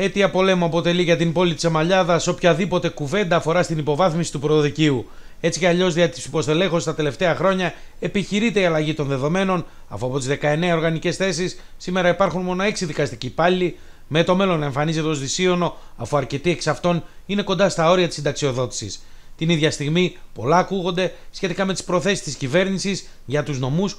Αίτια πολέμου αποτελεί για την πόλη της Αμαλιάδας οποιαδήποτε κουβέντα αφορά στην υποβάθμιση του πρωτοδικείου. Έτσι κι αλλιώς, δια της υποστελέχωσης τα τελευταία χρόνια επιχειρείται η αλλαγή των δεδομένων, αφού από τις 19 οργανικές θέσεις σήμερα υπάρχουν μόνο 6 δικαστικοί υπάλληλοι, με το μέλλον να εμφανίζεται ως δυσίωνο, αφού αρκετοί εξ αυτών είναι κοντά στα όρια της συνταξιοδότησης. Την ίδια στιγμή, πολλά ακούγονται σχετικά με τις προθέσεις της κυβέρνησης για τους νομούς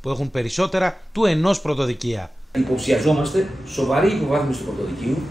που έχουν περισσότερα του ενός πρωτοδικεία. Υποψιαζόμαστε σοβαρή υποβάθμιση του πρωτοδικείου,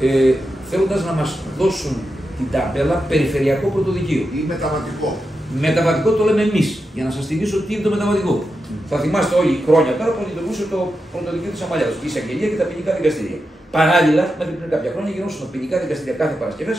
ε, θέλοντας να μας δώσουν την ταμπέλα περιφερειακό πρωτοδικείο. Ή μεταβατικό. Μεταβατικό το λέμε εμείς, για να σας θυμίσω τι είναι το μεταβατικό. Θα θυμάστε όλοι χρόνια τώρα που λειτουργούσε το πρωτοδικείο της Αμαλιά, η εισαγγελία και τα ποινικά δικαστήρια. Παράλληλα, μέχρι πριν κάποια χρόνια γινόταν ποινικά δικαστήρια κάθε Παρασκευές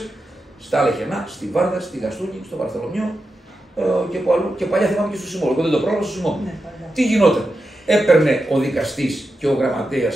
στα Λεχενά, στη Βάρδα, στη Γαστούνη, στο Βαρθολομιό ε, και, που αλλού, και παλιά θυμάμαι και στο Σιμόλο. Εγώ δεν το πρόλαβα στο Σιμόλο. Ναι, τι γινόταν; Έπαιρνε ο δικαστής και ο γραμματέας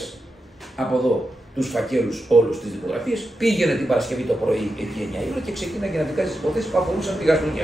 από εδώ τους φακέλους όλους τι δικογραφίε, πήγαινε την Παρασκευή το πρωί εκεί 9 ώρα και ξεκίναγε να δικάζει τις υποθέσει που αφορούσαν τη γαστρονική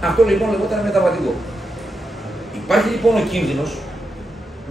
Αυτό λοιπόν λεγόταν μεταβατικό. Υπάρχει λοιπόν ο κίνδυνος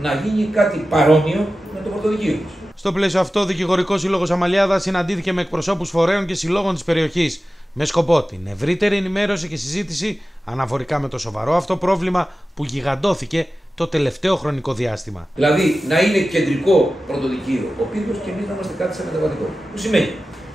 να γίνει κάτι παρόμοιο με το πρωτοδικείο μα. Στο πλαίσιο αυτό, ο Δικηγορικός Σύλλογος Αμαλιάδας συναντήθηκε με εκπροσώπους φορέων και συλλόγων της περιοχής με σκοπό την ευρύτερη ενημέρωση και συζήτηση αναφορικά με το σοβαρό αυτό πρόβλημα που γιγαντώθηκε το τελευταίο χρονικό διάστημα. Δηλαδή να είναι κεντρικό πρωτοδικείο ο πύργος και εμείς να είμαστε κάτι σαν μεταβατικό. Που σημαίνει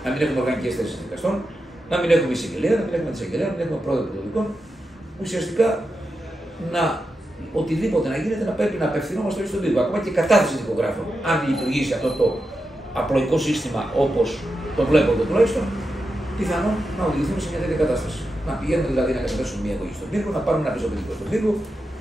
να μην έχουμε οργανικές θέσεις δικαστών, να μην έχουμε εισαγγελέα, να μην έχουμε εισαγγελέα, να μην έχουμε πρόεδρο πρωτοδικών. Ουσιαστικά να οτιδήποτε να γίνεται να πρέπει να απευθυνόμαστε όλοι στον πύργο. Ακόμα και κατάθεση δικογράφων. Αν λειτουργήσει αυτό το απλοϊκό σύστημα όπως το βλέπω εδώ τουλάχιστον, πιθανόν να οδηγηθούμε σε μια τέτοια κατάσταση. Να πηγαίνουμε δηλαδή να καταθέσουμε μια εγωγή στον πύργο, να πάρουμε ένα πιστοποιητικό στον πύργο,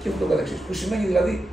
και ούτω καθεξής. Που σημαίνει δηλαδή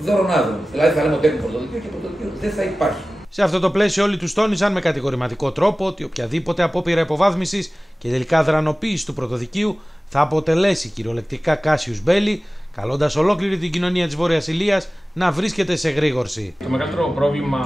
δωρονάδων. Δηλαδή θα λέμε ότι έχουμε πρωτοδικείο και πρωτοδικείο δεν θα υπάρχει. Σε αυτό το πλαίσιο, όλοι τους τόνισαν με κατηγορηματικό τρόπο ότι οποιαδήποτε απόπειρα υποβάθμισης και τελικά δρανοποίηση του πρωτοδικείου θα αποτελέσει κυριολεκτικά κάσιου μπέλη, καλώντας ολόκληρη την κοινωνία της Βόρειας Ηλία να βρίσκεται σε γρήγορση. Το μεγαλύτερο πρόβλημα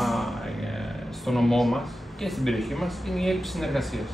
ε, στο νομό μας και στην περιοχή μας είναι η έλλειψη συνεργασίας.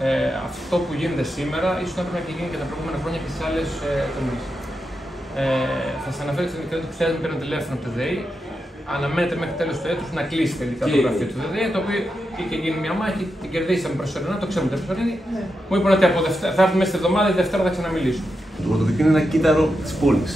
Ε, αυτό που γίνεται σήμερα ίσως να πρέπει να γίνει και τα προηγούμενα χρόνια και στι άλλες τομείς. Ε, θα σας αναφέρω την εταιρεία του χθε μου πήραν τηλέφωνο από το ΔΕΗ. Αναμένεται μέχρι τέλος του έτους να κλείσει τελικά το γραφείο του ΔΕΗ, το οποίο είχε γίνει μια μάχη, την κερδίσαμε προσωρινά, το ξέρουμε την προσωρινή. Ναι. Μου είπαν ότι από Δευτέρα, θα έρθουμε μέσα στη εβδομάδα, τη Δευτέρα θα ξαναμιλήσουμε. Το πρωτοδικείο είναι ένα κύτταρο της πόλης.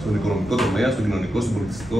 Στον οικονομικό τομέα, στον κοινωνικό, στον πολιτιστικό.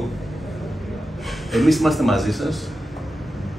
Εμείς είμαστε μαζί σας.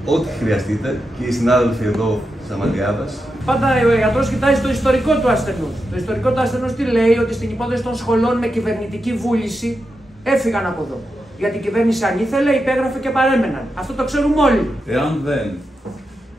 Ό,τι χρειαστείτε και οι συνάδελφοι εδώ τη Αμαλιάδα Πάντα ο γιατρός κοιτάζει το ιστορικό του ασθενούς. Το ιστορικό του ασθενούς τι λέει, ότι στην υπόθεση των σχολών με κυβερνητική βούληση έφυγαν από εδώ. Γιατί η κυβέρνηση αν ήθελε υπέγραφε και παρέμεναν. Αυτό το ξέρουμε όλοι. Εάν δεν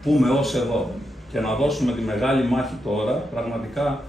πούμε ως εδώ και να δώσουμε τη μεγάλη μάχη τώρα, πραγματικά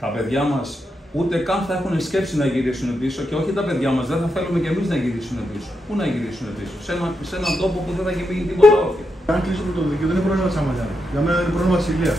τα παιδιά μας ούτε καν θα έχουν σκέψη να γυρίσουν πίσω και όχι τα παιδιά μας, δεν θα θέλουμε κι εμείς να γυρίσουν πίσω. Πού να γυρίσουν πίσω, σε, ένα, σε έναν τόπο που δεν θα γίνει τίποτα όχι. Αν κλείσω το δικαίωμα, δεν είναι πρόβλημα της Αμαλιά. Για μένα είναι πρόβλημα της Ηλία.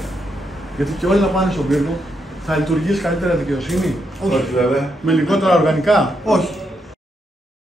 Γιατί και όλοι να πάνε στον πύργο, θα λειτουργήσει καλύτερα δικαιοσύνη; Όχι, βέβαια. Με λιγότερα οργανικά; Όχι.